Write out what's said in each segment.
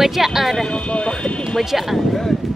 मज़ा आ रहा है बहुत ही मज़ा आ रहा है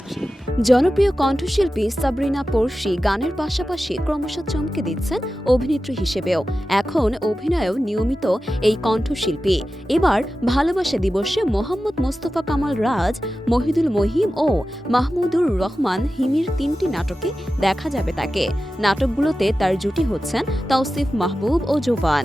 জনপ্রিয় কণ্ঠশিল্পী সাবরিনা পড়শি গানের পাশাপাশি ক্রমশ চমকে দিচ্ছেন অভিনেত্রী হিসেবেও এখন অভিনয়েও নিয়মিত এই কণ্ঠশিল্পী এবার ভালোবাসা দিবসে মোহাম্মদ মোস্তফা কামাল রাজ মহিদুল মহিম ও মাহমুদুর রহমান হিমির তিনটি নাটকে দেখা যাবে তাকে নাটকগুলোতে তার জুটি হচ্ছেন তৌসিফ মাহবুব ও জোবান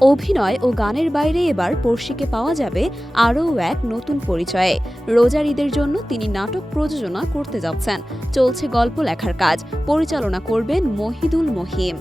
অভিনয় ও গানের বাইরে এবার পড়শিকে পাওয়া যাবে আরও এক নতুন পরিচয়ে। রোজার ঈদের জন্য তিনি নাটক প্রযোজনা করতে যাচ্ছেন। চলছে গল্প লেখার কাজ। পরিচালনা করবেন মহিদুল মহিম।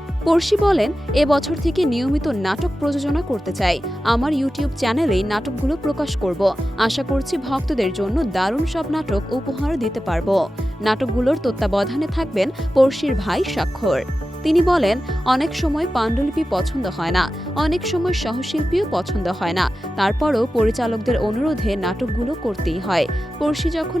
পড়শি বলেন, এ বছর থেকে নিয়মিত নাটক প্রযোজনা করতে চাই। আমার ইউটিউব চ্যানেলেই নাটকগুলো প্রকাশ করব। আশা করছি ভক্তদের জন্য দারুণ সব নাটক উপহার দিতে পারব। নাটকগুলোর তত্ত্বাবধানে থাকবেন পড়শির ভাই স্বাক্ষর। তিনি বলেন, অনেক সময় পাণ্ডুলিপি পছন্দ হয় না, অনেক সময় সহশিল্পীও পছন্দ হয় না। তারপরও পরিচালকদের অনুরোধে নাটকগুলো করতেই হয়। পড়শি যখন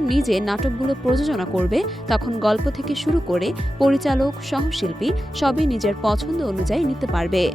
নিজে নাটকগুলো প্রযোজনা করবে, তখন গল্প থেকে শুরু করে পরিচালক, সহশিল্পী সবই নিজের পছন্দ অনুযায়ী নিতে পারবে।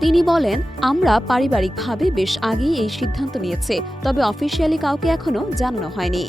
তিনি বলেন, আমরা পারিবারিকভাবে বেশ আগেই এই সিদ্ধান্ত নিয়েছে, তবে অফিসিয়ালি কাউকে এখনও জানানো হয়নি।